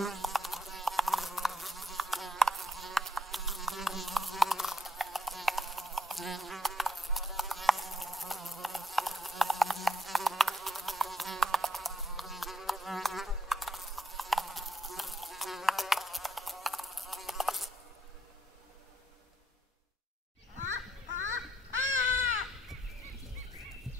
Mm-hmm.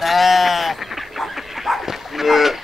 Nè. Nè.